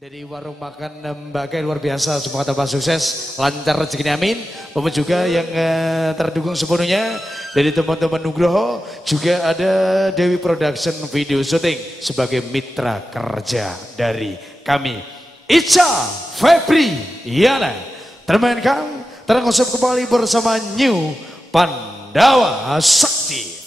Dari warung makan Mbak luar biasa, semoga tambah sukses, lancar rezekinya amin. Maupun juga yang uh, terdukung sepenuhnya dari teman-teman Nugroho, juga ada Dewi Production Video Shooting sebagai mitra kerja dari kami. Ica Febri Yana termainkan terngosop kembali bersama New Pandawa Sakti.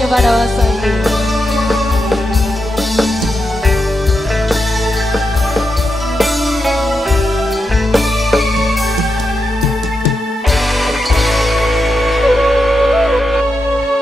Kembali pada masa ini.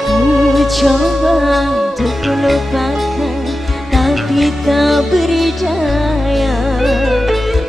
Ku coba untuk melupakan tapi tak berdaya.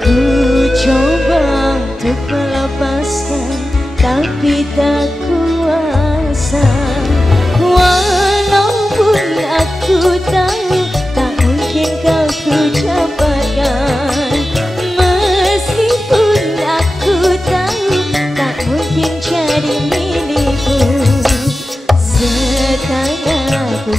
Ku coba untuk melepaskan tapi tak kuasa.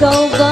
go, go.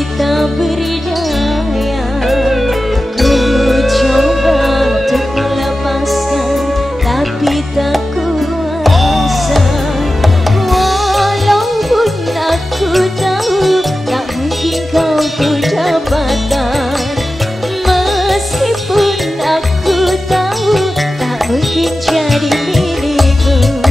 kita ber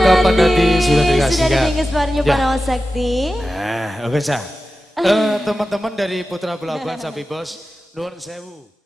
Bapak Nadi sudah dikasih. Sudah ya. ya. Panawa Sakti. Nah, oke sah. Eh, uh, Teman-teman dari Putra Belaban Sapi Bos, Nuan Sewu.